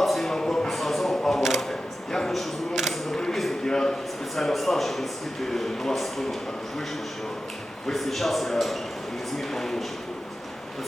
голова цивільного корпусу Азов Павло. Я хочу звернутися до перевізників. Я спеціально став, щоб не до вас спину. Також вийшло, що весь цей час я не зміг повночити.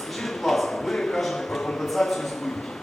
Скажіть, будь ласка, ви кажете про компенсацію збитків.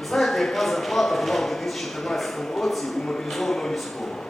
Ви знаєте, яка зарплата була у 2013 році у мобілізованого військового?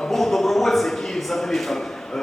Або у добровольця, який взагалі там е,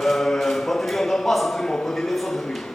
батальйон Донбас отримав по 900 гривень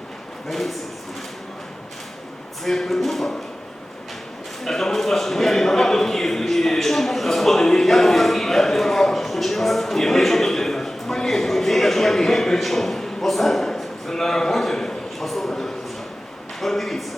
на місяць. Це прибуток? Так, а вот ваши Ні, ні, продукти и расходы не Я не- думаю, я думаю, Не, при чем тут это? Ми при чому? Послухайте, Вы на работе? послухайте. Тепер дивіться,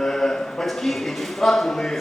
е, батьки, які втратили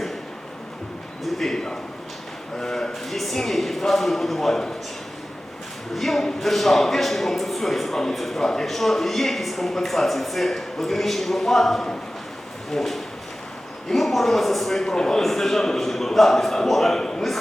дітей там, е, є сім'ї, які втратили годувальників. Їм держава теж не компенсує справді ці втрати. Якщо є якісь компенсації, це одиничні випадки. От. І ми боремося за свої права. Мы с державой должны бороться, Так, не сами, от, правильно? ми з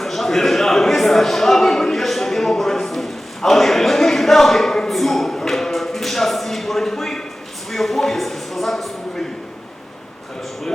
захисту України.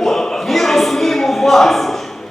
От, ми розуміємо вас.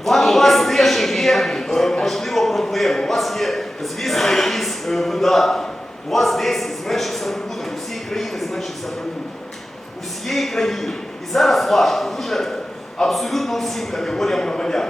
Ва- У вас теж є, е, можливо, проблеми. У вас є, звісно, якісь е, видатки. У вас десь зменшився прибуток, у всієї країни зменшився прибуток. У всієї країни. І зараз важко, дуже абсолютно всім категоріям громадян.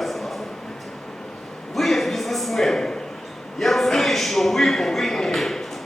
Ви як бізнесмен, я розумію, що ви повинні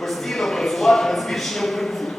постійно працювати над збільшенням прибутку.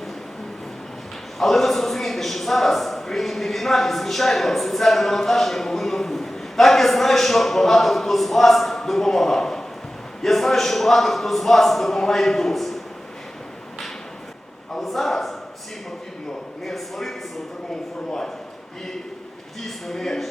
Але ви зрозумієте, що зараз в країні йде війна і, звичайно, соціальне навантаження повинно бути. Так, я знаю, що багато хто з вас допомагав. Я знаю, що багато хто з вас допомагає досі. Але зараз всім потрібно не сваритися в такому форматі і дійсно не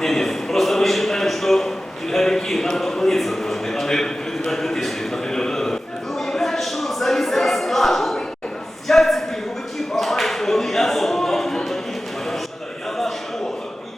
Не, не, просто мы считаем, что пельговики нам поклониться а не предлагать петиции, например, да? Ви уявляєте, що ви взагалі зараз скажете? Як ці пільговики мають Вот я робити? вот, вот, вот, потому что, да, я за школу, я за школу. Да я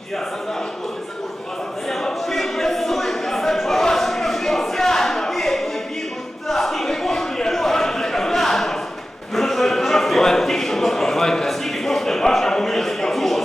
вообще Ви не працюєте за ваше життя, людей, які бігуть так. Скільки коштує? Ваша життя? Вийшла.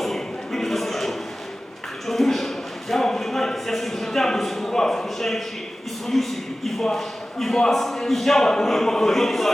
Ви не заслужили. Тому що я вам признаюсь, я своїм життям ризикував, захищаючи і свою сім'ю, і ваш, і вас, і я вам повинен поклонитися.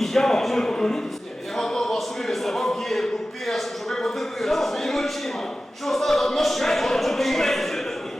І я вам повинен поклонитися. Я готов вас вивезти в Авдіївку, Пєску, щоб ви подивилися своїми очима. Що стало від машин?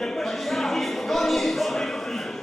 Як перший чоловік, Поклоніться.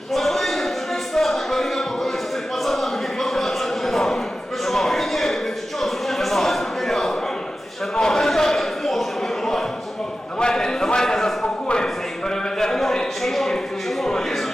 Завинен тобі стати, Каріна поклониться цим пацанам, які по 20 років. Ви що, охренели? Що, ви совість потеряли? А Шановні, я так можу, нормально. Давайте, заспокоїмося і переведемо в цю історію.